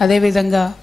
అదేవిధంగా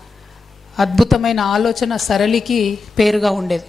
అద్భుతమైన ఆలోచన సరళికి పేరుగా ఉండేది.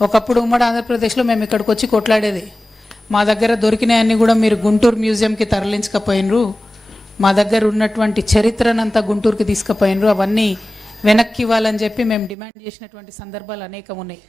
ఒకప్పుడు ఉమ్మడి ఆంధ్రప్రదేశ్లో మేము ఇక్కడికి వచ్చి కొట్లాడేది. మా దగ్గర దొరికినాయన్నీ కూడా మీరు గుంటూరు మ్యూజియంకి తరలించకపోయినరు. మా దగ్గర ఉన్నటువంటి చరిత్రనంతా గుంటూరుకి తీసుకుపోయినరు. అవన్నీ వెనక్కి ఇవ్వాలని చెప్పి మేము డిమాండ్ చేసినటువంటి సందర్భాలు అనేకం ఉన్నాయి.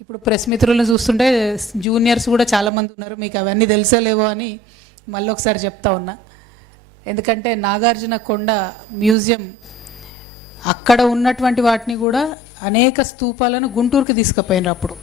ఇప్పుడు ప్రెస్ మిత్రులను చూస్తుంటే జూనియర్స్ కూడా చాలామంది ఉన్నారు. మీకు అవన్నీ తెలుసలేవో అని మళ్ళీ ఒకసారి చెప్తా ఉన్నా. ఎందుకంటే నాగార్జున కొండ మ్యూజియం అక్కడ ఉన్నటువంటి వాటిని కూడా అనేక స్తూపాలను గుంటూరుకి తీసుకుపోయినారు అప్పుడు.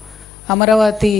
అమరావతి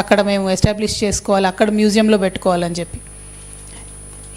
అక్కడ మేము ఎస్టాబ్లిష్ చేసుకోవాలి అక్కడ మ్యూజియంలో పెట్టుకోవాలని చెప్పి.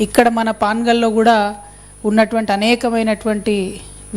ఇక్కడ మన పాన్గల్లో కూడా ఉన్నటువంటి అనేకమైనటువంటి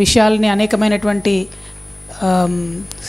విషయాల్ని అనేకమైనటువంటి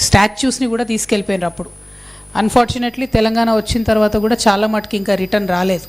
స్టాచ్యూస్ని కూడా తీసుకెళ్ళిపోయినారు అప్పుడు. అన్ఫార్చునేట్లీ తెలంగాణ వచ్చిన తర్వాత కూడా చాలా మటుకు ఇంకా రిటర్న్ రాలేదు.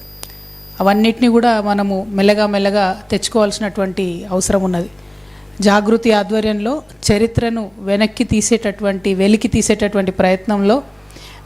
అవన్నిటిని కూడా మనము మెల్లగా మెల్లగా తెచ్చుకోవాల్సినటువంటి అవసరం ఉన్నది. జాగృతి ఆధ్వర్యంలో చరిత్రను వెనక్కి తీసేటటువంటి వెలికి తీసేటటువంటి ప్రయత్నంలో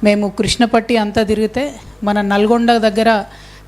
మేము కృష్ణపట్టి అంతా తిరిగితే మన నల్గొండ దగ్గర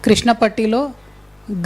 కృష్ణపట్టిలో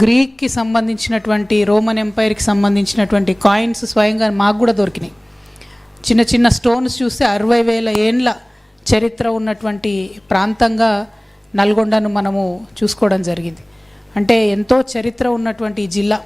గ్రీక్కి సంబంధించినటువంటి రోమన్ ఎంపైర్కి సంబంధించినటువంటి కాయిన్స్ స్వయంగా మాకు కూడా దొరికినాయి. చిన్న చిన్న స్టోన్స్ చూస్తే అరవై వేల ఏండ్ల చరిత్ర ఉన్నటువంటి ప్రాంతంగా నల్గొండను మనము చూసుకోవడం జరిగింది. అంటే ఎంతో చరిత్ర ఉన్నటువంటి ఈ జిల్లా.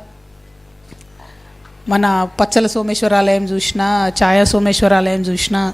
మన పచ్చల సోమేశ్వరాలయం చూసినా ఛాయా సోమేశ్వరాలయం చూసినా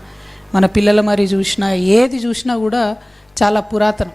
మన పిల్లల మరి చూసినా ఏది చూసినా కూడా చాలా పురాతనం.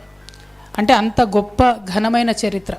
అంటే అంత గొప్ప ఘనమైన చరిత్ర.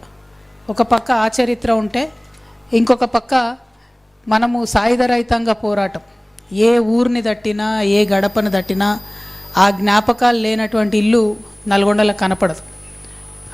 ఒక పక్క ఆ చరిత్ర ఉంటే ఇంకొక పక్క మనము సాయుధ రహితంగా పోరాటం. ఏ ఊరిని దట్టినా ఏ గడపను దట్టినా ఆ జ్ఞాపకాలు లేనటువంటి ఇల్లు నల్గొండలో కనపడదు.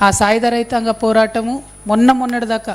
ఆ సాయుధ రైతాంగ పోరాటము మొన్న మొన్నటిదాకా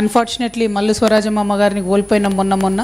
అన్ఫార్చునేట్లీ మల్లు స్వరాజమ్మ అమ్మగారిని కోల్పోయినాం మొన్న మొన్న.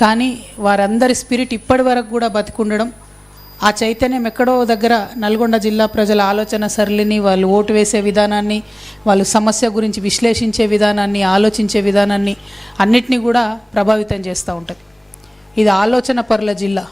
కానీ వారందరి స్పిరిట్ ఇప్పటి వరకు కూడా బతికుండడం ఆ చైతన్యం ఎక్కడో దగ్గర నల్గొండ జిల్లా ప్రజల ఆలోచన సరళిని వాళ్ళు ఓటు వేసే విధానాన్ని వాళ్ళు సమస్య గురించి విశ్లేషించే విధానాన్ని ఆలోచించే విధానాన్ని అన్నిటినీ కూడా ప్రభావితం చేస్తూ ఉంటుంది. ఇది ఆలోచన పరుల జిల్లా.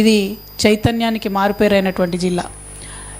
ఇది చైతన్యానికి మారుపేరైనటువంటి జిల్లా.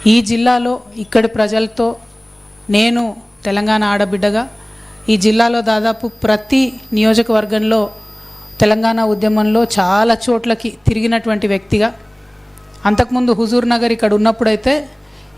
ఈ జిల్లాలో ఇక్కడి ప్రజలతో నేను తెలంగాణ ఆడబిడ్డగా ఈ జిల్లాలో దాదాపు ప్రతి నియోజకవర్గంలో తెలంగాణ ఉద్యమంలో చాలా చోట్లకి తిరిగినటువంటి వ్యక్తిగా. అంతకుముందు హుజూర్ నగర్ ఇక్కడ ఉన్నప్పుడైతే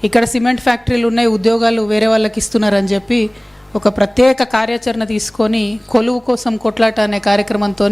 ఇక్కడ సిమెంట్ ఫ్యాక్టరీలు ఉన్నాయి ఉద్యోగాలు వేరే వాళ్ళకి ఇస్తున్నారని చెప్పి ఒక ప్రత్యేక కార్యాచరణ తీసుకొని కొలువు కోసం కొట్లాట అనే కార్యక్రమంతో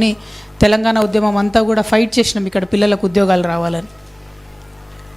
తెలంగాణ ఉద్యమం అంతా కూడా ఫైట్ చేసినాం. ఇక్కడ పిల్లలకు ఉద్యోగాలు రావాలని.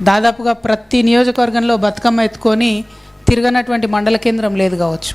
దాదాపుగా ప్రతి నియోజకవర్గంలో బతుకమ్మ ఎత్తుకొని తిరగనటువంటి మండల కేంద్రం లేదు కావచ్చు.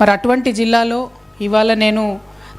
మరి అటువంటి జిల్లాలో ఇవాళ నేను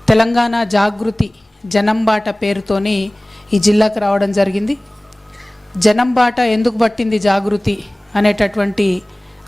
తెలంగాణ జాగృతి జనంబాట పేరుతోని ఈ జిల్లాకు రావడం జరిగింది. జనంబాట ఎందుకు పట్టింది జాగృతి అనేటటువంటి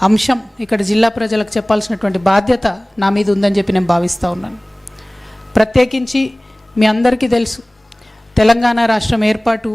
అంశం ఇక్కడ జిల్లా ప్రజలకు చెప్పాల్సినటువంటి బాధ్యత నా మీద ఉందని చెప్పి నేను భావిస్తూ ఉన్నాను. ప్రత్యేకించి మీ అందరికీ తెలుసు తెలంగాణ రాష్ట్రం ఏర్పాటు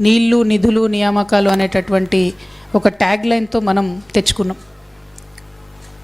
నీళ్ళు నిధులు నియామకాలు అనేటటువంటి ఒక ట్యాగ్ లైన్తో మనం తెచ్చుకున్నాం.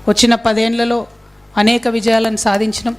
వచ్చిన పదేళ్ళలో అనేక విజయాలను సాధించినాం.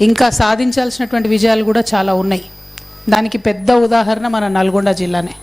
ఇంకా సాధించాల్సినటువంటి విజయాలు కూడా చాలా ఉన్నాయి. దానికి పెద్ద ఉదాహరణ మన నల్గొండ జిల్లానే.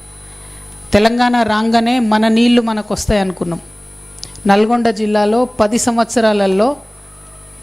తెలంగాణ రాగానే మన నీళ్ళు మనకు వస్తాయి అనుకున్నాం. నల్గొండ జిల్లాలో పది సంవత్సరాలలో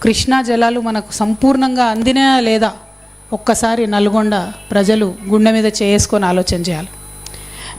కృష్ణా జలాలు మనకు సంపూర్ణంగా అందినా లేదా ఒక్కసారి నల్గొండ ప్రజలు గుండె మీద చేసుకొని ఆలోచన చేయాలి.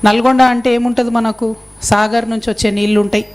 నల్గొండ అంటే ఏముంటుంది మనకు? సాగర్ నుంచి వచ్చే నీళ్ళు ఉంటాయి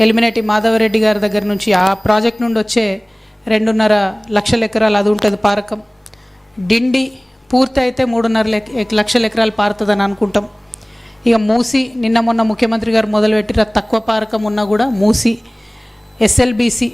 ఎలిమినేటి మాధవరెడ్డి గారి దగ్గర నుంచి ఆ ప్రాజెక్ట్ నుండి వచ్చే రెండున్నర లక్షల ఎకరాలు అది ఉంటుంది పారకం. డిండి పూర్తి అయితే మూడున్నర లక్షల ఎకరాలు పారుతుందని అనుకుంటాం. ఇక మూసి నిన్న మొన్న ముఖ్యమంత్రి గారు మొదలుపెట్టిన తక్కువ పారకం ఉన్నా కూడా మూసి ఎస్ఎల్బిసి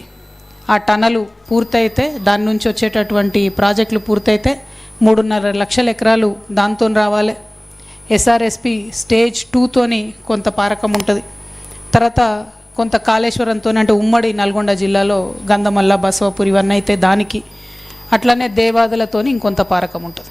ఆ టనలు పూర్తయితే దాని నుంచి వచ్చేటటువంటి ప్రాజెక్టులు పూర్తయితే మూడున్నర లక్షల ఎకరాలు దాంతో రావాలి. ఎస్ఆర్ఎస్పి స్టేజ్ టూతోని కొంత పారకం ఉంటుంది. తర్వాత కొంత కాళేశ్వరంతో అంటే ఉమ్మడి నల్గొండ జిల్లాలో గంధమల్ల బసవపూర్ ఇవన్నీ అయితే దానికి. అట్లనే దేవాదులతో ఇంకొంత పారకం ఉంటుంది.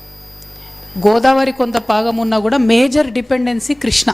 గోదావరి కొంత భాగం ఉన్నా కూడా మేజర్ డిపెండెన్సీ కృష్ణ.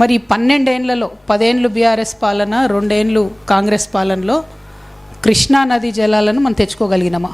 మరి పన్నెండేండ్లలో పదేండ్లు బీఆర్ఎస్ పాలన రెండేండ్లు కాంగ్రెస్ పాలనలో కృష్ణా నదీ జలాలను మనం తెచ్చుకోగలిగినామా?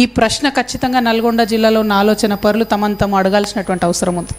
ఈ ప్రశ్న ఖచ్చితంగా నల్గొండ జిల్లాలో ఉన్న ఆలోచన పరులు తమను తాము అడగాల్సినటువంటి అవసరం ఉంది.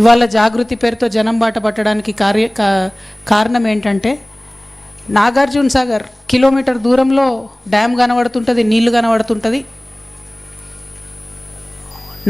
ఇవాళ జాగృతి పేరుతో జనం బాట పట్టడానికి కార్య కారణం ఏంటంటే నాగార్జున సాగర్ కిలోమీటర్ దూరంలో డ్యామ్ కనబడుతుంటుంది నీళ్ళు కనబడుతుంటుంది.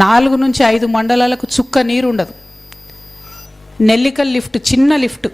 నాలుగు నుంచి ఐదు మండలాలకు చుక్క నీరు ఉండదు నెల్లికల్ లిఫ్ట్ చిన్న లిఫ్ట్.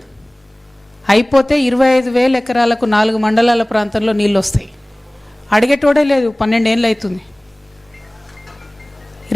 అయిపోతే ఇరవై ఐదు వేల ఎకరాలకు నాలుగు మండలాల ప్రాంతంలో నీళ్ళు వస్తాయి. అడిగేటోడే లేదు పన్నెండేళ్ళు అవుతుంది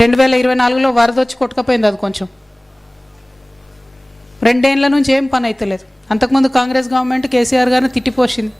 రెండు వేల ఇరవై నాలుగులో వరద వచ్చి కొట్టుకపోయింది అది కొంచెం. రెండేళ్ళ నుంచి ఏం పని అవుతలేదు అంతకుముందు కాంగ్రెస్ గవర్నమెంట్ కేసీఆర్ గారిని తిట్టిపోసింది.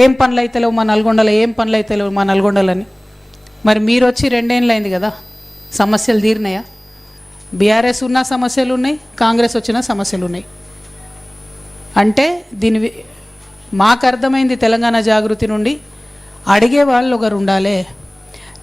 ఏం పనులు అవుతలేవు మా నల్గొండలో ఏం పనులు అవుతలేవు మా నల్గొండలని. మరి మీరు వచ్చి రెండేళ్ళు అయింది కదా సమస్యలు తీరినాయా? బీఆర్ఎస్ ఉన్న సమస్యలు ఉన్నాయి కాంగ్రెస్ వచ్చిన సమస్యలు ఉన్నాయి. అంటే దీని మాకు అర్థమైంది తెలంగాణ జాగృతి నుండి. అడిగే వాళ్ళు ఒకరు ఉండాలి.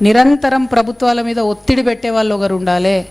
నిరంతరం ప్రభుత్వాల మీద ఒత్తిడి పెట్టే వాళ్ళు ఒకరు ఉండాలి.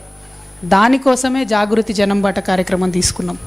దానికోసమే జాగృతి జనంబాట కార్యక్రమం తీసుకున్నాం.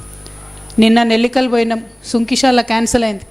నిన్న నెల్లికల్ పోయినాం. సుంకిశాల క్యాన్సిల్ అయింది.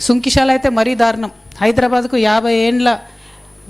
సుంకిశాల అయితే మరీ దారుణం. హైదరాబాద్కు యాభై ఏండ్ల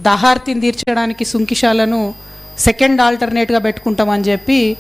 దహార్తిని తీర్చడానికి సుంకిశాలను సెకండ్ ఆల్టర్నేట్గా పెట్టుకుంటామని చెప్పి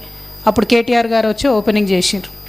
అప్పుడు కేటీఆర్ గారు వచ్చి ఓపెనింగ్ చేసిండ్రు.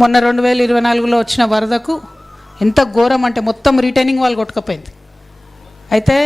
మొన్న రెండు వేల ఇరవై నాలుగులో వచ్చిన వరదకు ఎంత ఘోరం అంటే మొత్తం రిటైనింగ్ వాళ్ళు కొట్టుకపోయింది. అయితే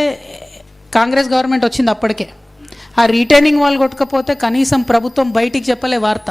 కాంగ్రెస్ గవర్నమెంట్ వచ్చింది అప్పటికే. ఆ రిటైనింగ్ వాళ్ళు కొట్టుకపోతే కనీసం ప్రభుత్వం బయటికి చెప్పలే వార్త.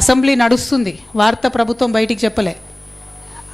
అసెంబ్లీ నడుస్తుంది వార్త ప్రభుత్వం బయటికి చెప్పలే.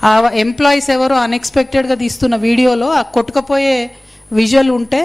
ఆ ఎంప్లాయీస్ ఎవరో అన్ఎక్స్పెక్టెడ్గా తీస్తున్న వీడియోలో ఆ కొట్టుకపోయే విజువల్ ఉంటే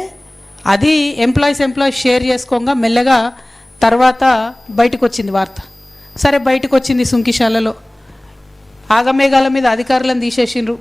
అది ఎంప్లాయీస్ ఎంప్లాయీస్ షేర్ చేసుకోగా మెల్లగా తర్వాత బయటకు వచ్చింది వార్త. సరే బయటకు వచ్చింది సుంకిశాలలో. ఆగమేఘాల మీద అధికారులను తీసేసిండ్రు.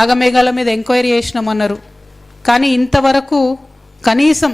ఆగమేఘాల మీద ఎంక్వైరీ చేసినామన్నారు కానీ ఇంతవరకు కనీసం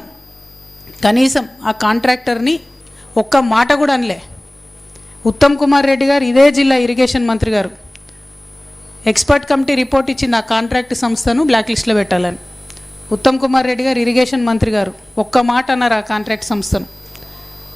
కనీసం ఆ కాంట్రాక్టర్ని ఒక్క మాట కూడా అనలే. ఉత్తమ్ కుమార్ రెడ్డి గారు ఇదే జిల్లా ఇరిగేషన్ మంత్రి గారు. ఎక్స్పర్ట్ కమిటీ రిపోర్ట్ ఇచ్చింది ఆ కాంట్రాక్ట్ సంస్థను బ్లాక్ లిస్ట్లో పెట్టాలని. ఉత్తమ్ కుమార్ రెడ్డి గారు ఇరిగేషన్ మంత్రి గారు ఒక్క మాట అన్నారు ఆ కాంట్రాక్ట్ సంస్థను.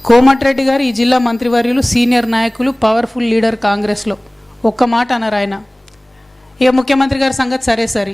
కోమటిరెడ్డి గారు ఈ జిల్లా మంత్రివర్యులు సీనియర్ నాయకులు పవర్ఫుల్ లీడర్ కాంగ్రెస్లో. ఒక్క మాట అన్నారు ఆయన. ఇక ముఖ్యమంత్రి గారి సంగతి సరే సరే.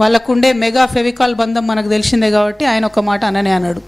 వాళ్ళకుండే మెగా ఫెవికాల్ బంధం మనకు తెలిసిందే కాబట్టి ఆయన ఒక మాట అననే అన్నాడు.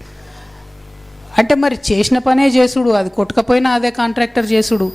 అంటే మరి చేసిన పనే చేసుడు అది కొట్టకపోయినా అదే కాంట్రాక్టర్ చేసుడు.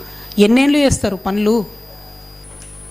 ఎన్నేళ్ళు చేస్తారు పనులు?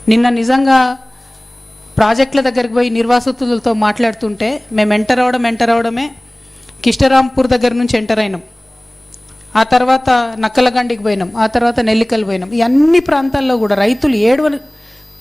నిన్న నిజంగా ప్రాజెక్టుల దగ్గరికి పోయి నిర్వాసితులతో మాట్లాడుతుంటే మేము ఎంటర్ అవడం ఎంటర్ అవడమే కిష్టరాంపూర్ దగ్గర నుంచి ఎంటర్ అయినాం. ఆ తర్వాత నక్కలగండికి పోయినాం ఆ తర్వాత నెల్లికలు పోయినాం. ఈ అన్ని ప్రాంతాల్లో కూడా రైతులు ఏడు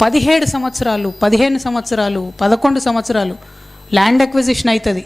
పదిహేడు సంవత్సరాలు పదిహేను సంవత్సరాలు పదకొండు సంవత్సరాలు ల్యాండ్ అక్విజిషన్ అవుతుంది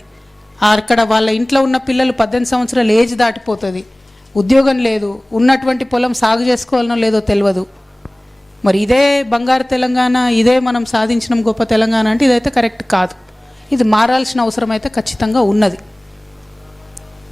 అక్కడ వాళ్ళ ఇంట్లో ఉన్న పిల్లలు పద్దెనిమిది సంవత్సరాలు ఏజ్ దాటిపోతుంది. ఉద్యోగం లేదు ఉన్నటువంటి పొలం సాగు చేసుకోవాలనో లేదో తెలియదు మరి ఇదే బంగారు తెలంగాణ ఇదే మనం సాధించిన గొప్ప తెలంగాణ అంటే ఇదైతే కరెక్ట్ కాదు. ఇది మారాల్సిన అవసరం అయితే ఖచ్చితంగా ఉన్నది.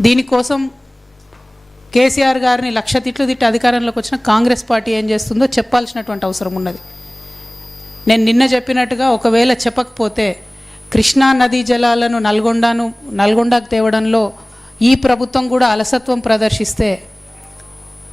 దీనికోసం కేసీఆర్ గారిని లక్ష తిట్లు తిట్టి అధికారంలోకి వచ్చిన కాంగ్రెస్ పార్టీ ఏం చేస్తుందో చెప్పాల్సినటువంటి అవసరం ఉన్నది. నేను నిన్న చెప్పినట్టుగా ఒకవేళ చెప్పకపోతే కృష్ణా నదీ జలాలను నల్గొండను నల్గొండకు తేవడంలో ఈ ప్రభుత్వం కూడా అలసత్వం ప్రదర్శిస్తే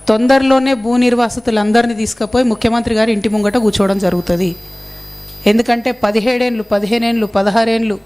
తొందరలోనే భూ నిర్వాసితులందరినీ తీసుకుపోయి ముఖ్యమంత్రి గారి ఇంటి ముంగట కూర్చోవడం జరుగుతుంది. ఎందుకంటే పదిహేడేండ్లు పదిహేనేండ్లు పదహారేండ్లు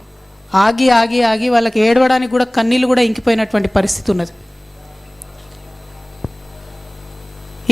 ఆగి ఆగి ఆగి వాళ్ళకి ఏడవడానికి కూడా కన్నీళ్ళు కూడా ఇంకిపోయినటువంటి పరిస్థితి ఉన్నది.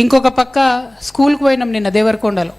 ఇంకొక పక్క స్కూల్కి పోయినాం నిన్న దేవరకొండలో.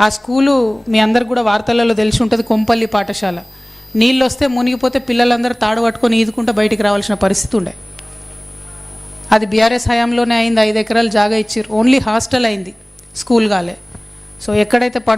ఆ స్కూలు మీ అందరు కూడా వార్తలలో తెలిసి ఉంటుంది కొంపల్లి పాఠశాల. నీళ్ళు వస్తే మునిగిపోతే పిల్లలందరూ తాడు పట్టుకొని ఈదుకుంటూ బయటికి రావాల్సిన పరిస్థితి ఉండే. అది బీఆర్ఎస్ హయాంలోనే అయింది ఐదు ఎకరాలు జాగా ఇచ్చారు. ఓన్లీ హాస్టల్ అయింది స్కూల్ కాలే సో ఎక్కడైతే పడు